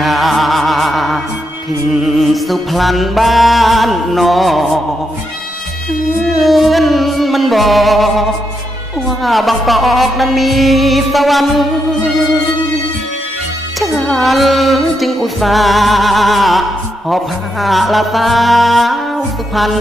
าทิ้งสุพลันบ้านนอกเพื่อนมันบอกว่าบางกอกนั้นมีสวรรค์ฉันจึงอุตส่าห์หอบผ้าละสาวสุพรรณ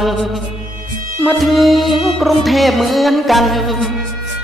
มาถึงกรุงเทพเหมือนกัน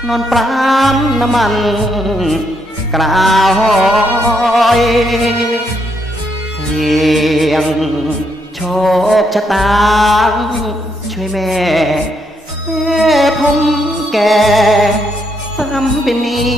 นอนปรามน้ำมัน กล่าหอยเสียงโชคชะตาช่วยแม่ แม่ผมแก่ซ้ำเป็นนี้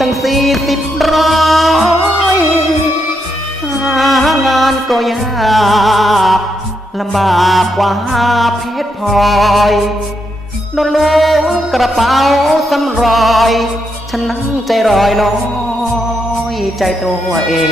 ตั้งสี่สิบร้อยหางานก็ยากลำบากกว่าหาเพชรพลอยนอนล้วงกระเป๋าสำรอย ฉันนั่งใจรอยน้อย ใจตัวเอง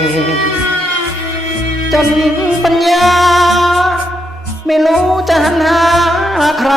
จนปัญญา ไม่รู้จะหันหาใคร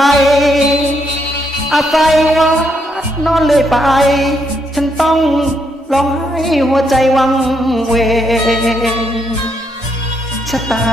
อาศัยวัดนอนเลยไป ฉันต้องร้องไห้หัวใจวังเวงชะตา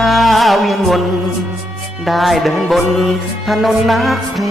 เวียนวน ได้เดินบนถนนนักเพล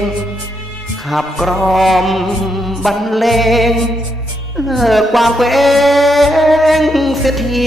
งขับกรอมบรรเลง เลิกความเวงเสียที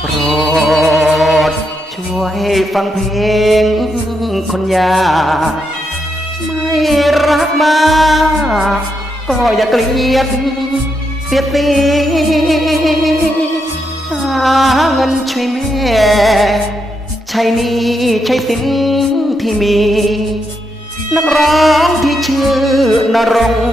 โปรดช่วยฟังเพลงคนยา ไม่รักมากก็อย่าเกลียดเสียสีหาเงินช่วยแม่ใช่หนี่ใช่สินที่มี นักร้องที่ชื่อนรงค์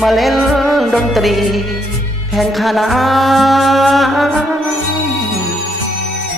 มาเล่นดนตรี แทนคณะ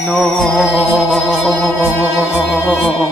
น้อง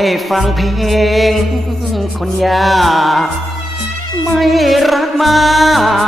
ยฟังเพลงคนยากไม่รักมา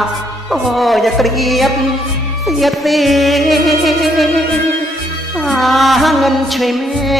กก็อย่าเกลียดเสียดสีหาเงินช่วยแม่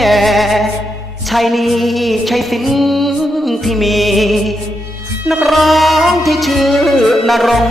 ใช่หนี่ใช่สินที่มี นักร้องที่ชื่อนรง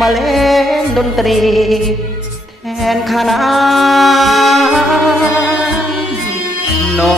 มาเล่นดนตรี แทนคณะ น้อง